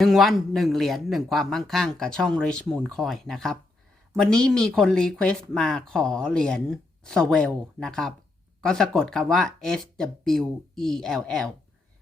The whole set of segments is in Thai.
หนึ่งวันหนึ่งเหรียญหนึ่งความมั่งคั่งกับช่อง Rich Moon Coin นะครับ วันนี้มีคนรีเควสต์มาขอเหรียญ Swell นะครับ ก็สะกดคำว่า S W E L L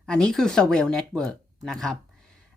อันนี้คือ Swell Network นะครับ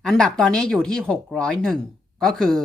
อันดับตอนนี้อยู่ที่ 601 ก็คือ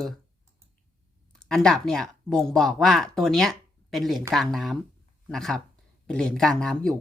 อันดับเนี่ยบ่งบอกว่าตัวเนี้ยเป็นเหรียญกลางน้ำนะครับ เป็นเหรียญกลางน้ำอยู่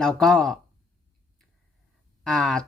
แล้วก็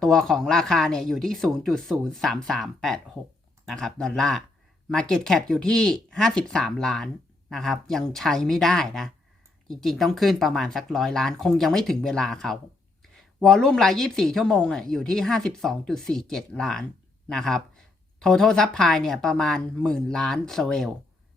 ตัวของราคาเนี่ยอยู่ที่ 0.03386 นะครับดอลลาร์ Market Cap อยู่ที่ 53 ล้านนะครับ ยังใช้ไม่ได้นะ จริงๆ ต้องขึ้นประมาณสักร้อยล้าน คงยังไม่ถึงเวลาเขา วอลลุ่มราย 24 ชั่วโมงอะอยู่ที่ 52.47 ล้านนะครับ Total Supply เนี่ยประมาณหมื่นล้านสเวล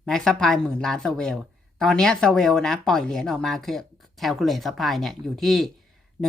Max Supply หมื่นล้านสเวล ตอนเนี้สเวลนะปล่อยเหรียญออกมาคือ Calculate Supply เนี่ยอยู่ที่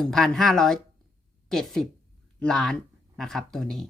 1,570 ล้านนะครับตัวนี้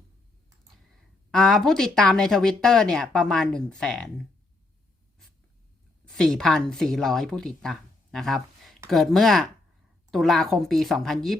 ผู้ติดตามในทวิตเตอร์เนี่ยประมาณ1 0 0 0 0 4,400ผู้ติดตามนะครับ เกิดเมื่อตุลาคมปี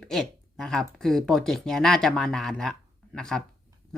2021 นะครับ คือโปรเจกต์เนี้ยน่าจะมานานแล้วนะครับ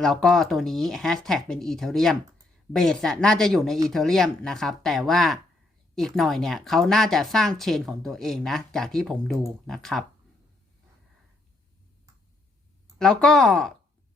แล้วก็ตัวนี้แฮชแท็กเป็นอีเทเรียมเบสน่าจะอยู่ในอีเทเรียมนะครับ แต่ว่าอีกหน่อยเนี่ยเขาน่าจะสร้างเชนของตัวเองนะ จากที่ผมดูนะครับ แล้วก็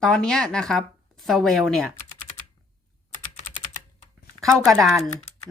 ตอนนี้นะครับสเวลเนี่ย เข้ากระดาน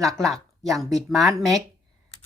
หลักๆ อย่าง Bitmart m a c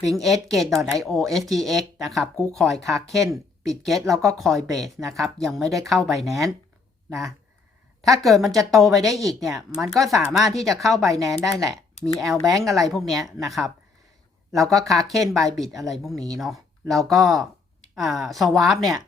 p i n g s Gate.io SGX นะครับคูคอยคาเคนปิดเกตแล้วก็คอยเบสนะครับ ยังไม่ได้เข้า Binance นะถ้าเกิดมันจะโตไปได้อีกเนี่ย มันก็สามารถที่จะเข้า Binance ได้แหละ มี L Bank อะไรพวกเนี้ยนะครับแล้วก็คาเคนบายบิ t อะไรพวกนี้เนาะแล้วก็อ่าสวาปเนี่ย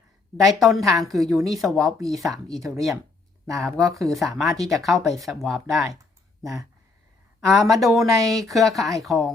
ได้ต้นทางคือ Uniswap V3 Ethereum นะครับก็คือสามารถที่จะเข้าไป swap ได้นะามาดูในเครือข่ายของ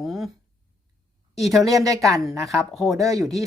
Ethereum ด้วยกันนะครับโฮเดอร์อยู่ที่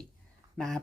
39,684 นะครับ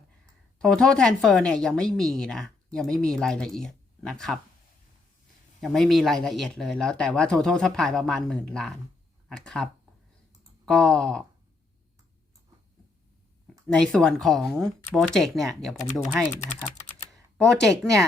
Total Transfer เนี่ยยังไม่มีนะ ยังไม่มีรายละเอียดนะครับ ยังไม่มีรายละเอียดเลยแล้วแต่ว่า Total Supply ประมาณหมื่นล้านนะครับ ก็ ในส่วนของโปรเจกต์เนี่ย เดี๋ยวผมดูให้นะครับโปรเจกต์เนี่ย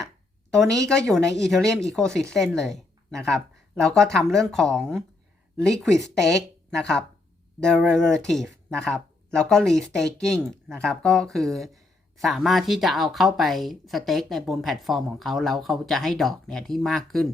ตัวนี้ก็อยู่ใน Ethereum Ecosystem เลยนะครับเราก็ทำเรื่องของ Liquid Stake นะครับ Derivative นะครับแล้วก็ Restaking นะครับ ก็คือสามารถที่จะเอาเข้าไปสเต็กในบนแพลตฟอร์มของเขา แล้วเขาจะให้ดอกเนี่ยที่มากขึ้น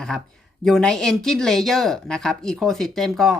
นะครับ อยู่ใน Engine Layer นะครับ Ecosystem ก็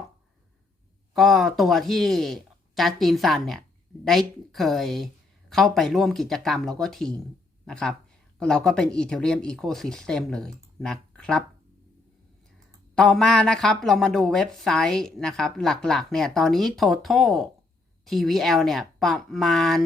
ก็ตัวที่จัสตินซันเนี่ย ได้เคยเข้าไปร่วมกิจกรรมแล้วก็ทิ้งนะครับ เราก็เป็น Ethereum Ecosystem เลยนะครับ ต่อมานะครับเรามาดูเว็บไซต์นะครับ หลักๆเนี่ยตอนนี้ total TVL เนี่ยประมาณ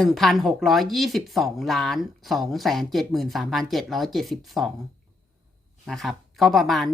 1,622 ล้าน 273,772 นะครับ ก็ประมาณ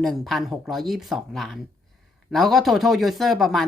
1,622 ล้าน แล้วก็ total user ประมาณ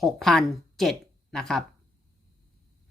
6,007นะครับ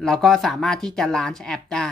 เราก็สามารถที่จะ launch แอปได้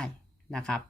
นะครับ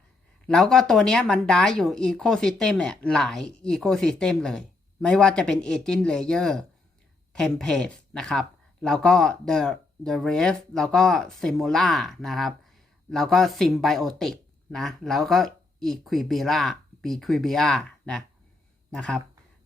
แล้วก็ตัวนี้มันได้อยู่ Ecosystem เนี่ยหลาย Ecosystem เลย ไม่ว่าจะเป็น Agent Layer Template นะครับ แล้วก็ The The Rest แล้วก็ Simula นะครับ แล้วก็ Symbiotic นะ แล้วก็ Equibria Equibria นะนะครับ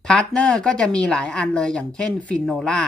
พาร์ทเนอร์ก็จะมีหลายอันเลยอย่างเช่น Finola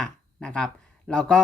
นะครับ แล้วก็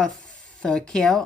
Circle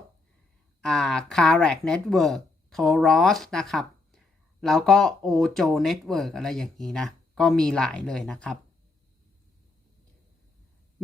อ่า Carac Network Toros นะครับ แล้วก็ Ojo Network อะไรอย่างนี้นะ ก็มีหลายเลยนะครับ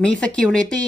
มี Security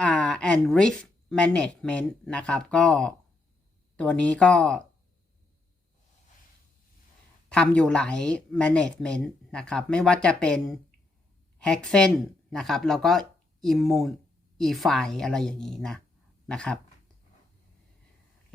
อ่า and Risk Management นะครับ ก็ตัวนี้ก็ทำอยู่หลาย Management นะครับ ไม่ว่าจะเป็น h a c k e n นะครับ แล้วก็ Immune e f i อะไรอย่างนี้นะนะครับ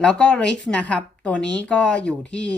แล้วก็ Risk นะครับ ตัวนี้ก็อยู่ที่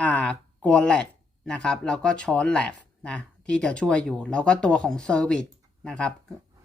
อ่า g o l a t นะครับ แล้วก็ช้อน Lab นะที่จะช่วยอยู่ แล้วก็ตัวของ Service นะครับ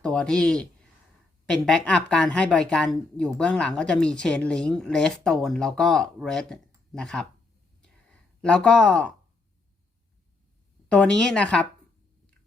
ตัวที่เป็นแบ็กอัพการให้บริการอยู่เบื้องหลังก็จะมี Chainlink Redstone แล้วก็ Red นะครับ แล้วก็ ตัวนี้นะครับ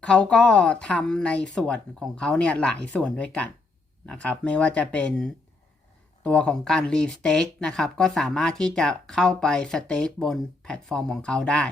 เขาก็ทำในส่วนของเขาเนี่ยหลายส่วนด้วยกันนะครับ ไม่ว่าจะเป็นตัวของการรีสเต็กนะครับ ก็สามารถที่จะเข้าไปสเต็กบนแพลตฟอร์มของเขาได้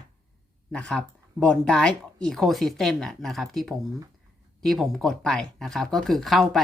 นะครับ บน Dive Ecosystem นะนะครับ ที่ผมที่ผมกดไปนะครับ ก็คือเข้าไป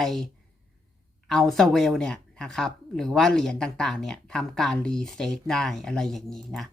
เอาสเวลเนี่ยนะครับหรือว่าเหรียญต่างๆเนี่ยทำการรีสเต็กได้อะไรอย่างนี้นะ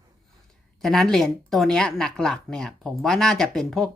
ฉะนั้นเหรียญตัวเนี้ยหลักๆเนี่ยผมว่าน่าจะเป็นพวก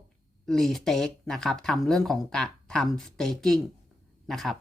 รีสเต็กนะครับทำเรื่องของการทำสเต็กกิ้งนะครับ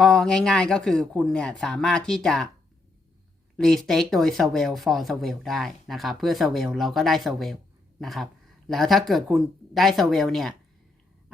ก็ง่ายๆก็คือคุณเนี่ยสามารถที่จะรีสเต็กโดย s w e l for s w e l ได้นะครับ เพื่อ s w e l เราก็ได้ s w e l นะครับ แล้วถ้าเกิดคุณได้ s w e l เนี่ย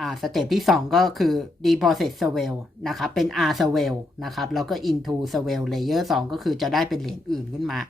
อ่าสเต็ปที่ 2 ก็คือ deposit s w e l นะครับ เป็น r s w e l นะครับ แล้วก็ into s w e l layer 2 ก็คือจะได้เป็นเหรียญอื่นขึ้นมา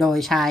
โดยใช้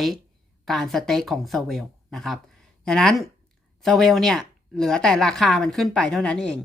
การสเต็กของ s w e l นะครับดังนั้น s w e l เนี่ย เหลือแต่ราคามันขึ้นไปเท่านั้นเอง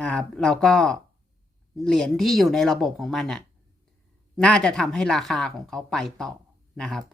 นะครับ เราก็เหรียญที่อยู่ในระบบของมันน่ะ น่าจะทำให้ราคาของเขาไปต่อนะครับ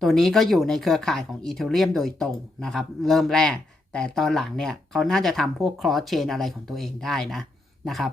ตัวนี้ก็อยู่ในเครือข่ายของ e t h e r e u m โดยตรงนะครับ เริ่มแรก แต่ตอนหลังเนี่ยเขาน่าจะทำพวก cross chain อะไรของตัวเองได้นะนะครับ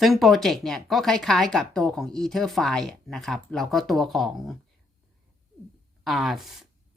ซึ่งโปรเจกต์เนี่ยก็คล้ายๆกับตัวของ Etherfi นะครับ แล้วก็ตัวของอ่า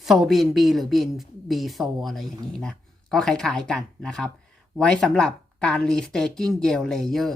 โซบีนบีหรือบีนบีโซอะไรอย่างนี้นะ ก็คล้ายๆกันนะครับ ไว้สำหรับการ restaking Yale Layer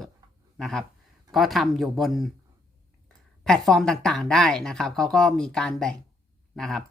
นะครับ ก็ทำอยู่บนแพลตฟอร์มต่างๆได้นะครับ เขาก็มีการแบ่งนะครับ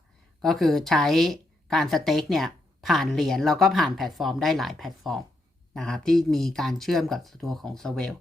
ก็คือใช้การสเต็กเนี่ยผ่านเหรียญแล้วก็ผ่านแพลตฟอร์มได้หลายแพลตฟอร์มนะครับ ที่มีการเชื่อมกับตัวของ s w e l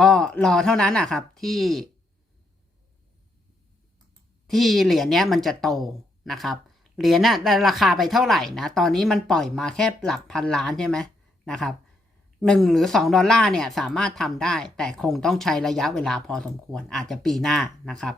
ก็รอเท่านั้นนะครับที่ ที่เหรียญเนี้ยมันจะโตนะครับ เหรียญน่ะได้ราคาไปเท่าไหร่นะ ตอนนี้มันปล่อยมาแค่หลักพันล้านใช่ไหมนะครับหนึ่งหรือสองดอลลาร์เนี่ยสามารถทำได้ แต่คงต้องใช้ระยะเวลาพอสมควรอาจจะปีหน้านะครับ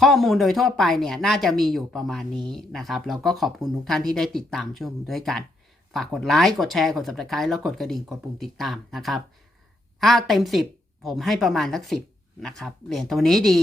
ข้อมูลโดยทั่วไปเนี่ยน่าจะมีอยู่ประมาณนี้นะครับ แล้วก็ขอบคุณทุกท่านที่ได้ติดตามชมด้วยกัน ฝากกดไลค์กดแชร์กด subscribe แล้วกดกระดิ่งกดปุ่มติดตามนะครับ ถ้าเต็ม 10 ผมให้ประมาณสักสิบนะครับเหรียญตัวนี้ดี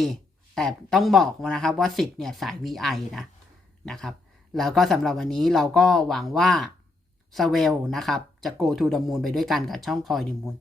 แต่ต้องบอกนะครับว่า 10เนี่ยสาย VI นะนะครับ แล้วก็สำหรับวันนี้เราก็หวังว่าสเวลนะครับ จะ go to the moon ไปด้วยกันกับช่องคอยดิมูล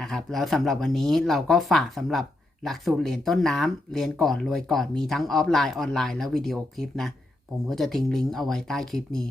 นะครับ แล้วสำหรับวันนี้เราก็ฝากสำหรับหลักสูตรเหรียญต้นน้ำเรียนก่อนรวยก่อนมีทั้งออฟไลน์ออนไลน์และวิดีโอคลิปนะ ผมก็จะทิ้งลิงก์เอาไว้ใต้คลิปนี้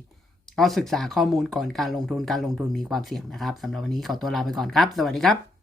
ก็ศึกษาข้อมูลก่อนการลงทุนการลงทุนมีความเสี่ยงนะครับสำหรับวันนี้ขอตัวลาไปก่อนครับ สวัสดีครับ